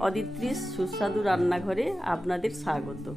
অদিত্রিস সুস্বাদু রান্নাঘরে আপনাদের স্বাগত।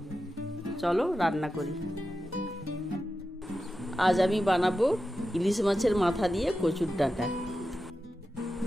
চলো রান্না করি। আজ আমি বানাবো ইলিশ মাছের মাথা দিয়ে কচুর ডাঁটা।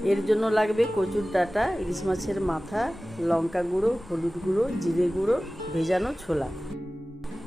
এর জন্য লাগবে কচুর ডাঁটা, ইলিশ মাছের মাথা, লঙ্কা গুঁড়ো, হলুদ গুঁড়ো, জিরে গুঁড়ো, ভেজানো ছোলা।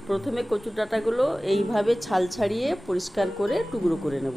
প্রথমে কচুর ডাঁটাগুলো এইভাবে ছাল ছাড়িয়ে পরিষ্কার করে টুকরো করে নেব।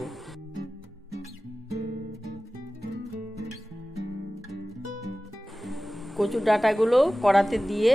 কচুর ডাঁটাগুলো কড়াতে দিয়ে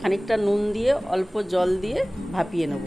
খানিকটা নুন দিয়ে, অল্প জল দিয়ে ভাপিয়ে নেব।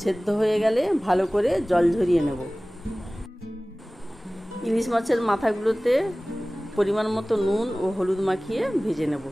সেদ্ধ হয়ে গেলে ভালো করে জল ঝরিয়ে নেব। ইলিশ মাছের মাথাগুলোতে পরিমাণ মতো নুন ও হলুদ মাখিয়ে ভেজে নেব।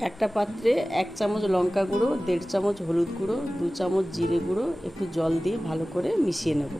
একটা পাত্রে এক চামচ লঙ্কা গুঁড়ো, দেড় চামচ হলুদ গুঁড়ো, দু চামচ জিরে গুঁড়ো একটু জল দিয়ে ভালো করে মিশিয়ে নেব।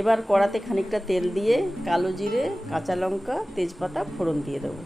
এবার কড়াতে খানিকটা তেল দিয়ে কালো জিরে, কাঁচা লঙ্কা, তেজপাতা ফোড়ন দিয়ে দেবো।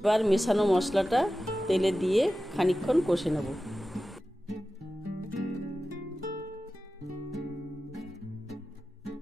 এবার মেশানো মশলাটা তেলে দিয়ে খানিকক্ষণ কষে নেব।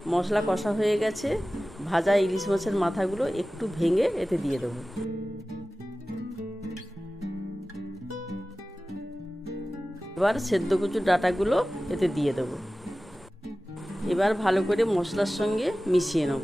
মশলা কষা হয়ে গেছে, ভাজা ইলিশ মাছের মাথাগুলো একটু ভেঙে এতে দিয়ে দেবো। এবার সেদ্ধ কুচু ডাটাগুলো এতে দিয়ে দেবো। এবার ভালো করে মশলার সঙ্গে মিশিয়ে নেব।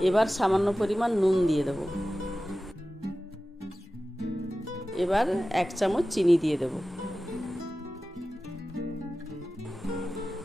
এবার সামান্য পরিমাণ নুন দিয়ে দেব। এবার এক চামচ চিনি দিয়ে দেব।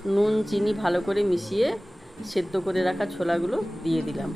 নুন, চিনি ভালো করে মিশিয়ে সেদ্ধ করে রাখা ছোলাগুলো দিয়ে দিলাম।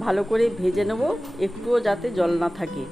ভালো করে ভেজে নেব, একটুও যাতে জল না থাকে।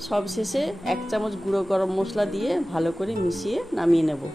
সব শেষে এক চামচ গুঁড়ো গরম মশলা দিয়ে ভালো করে মিশিয়ে নামিয়ে নেব।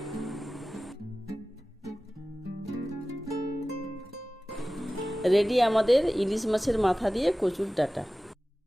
রেডি আমাদের ইলিশ মাছের মাথা দিয়ে কচুর ডাটা।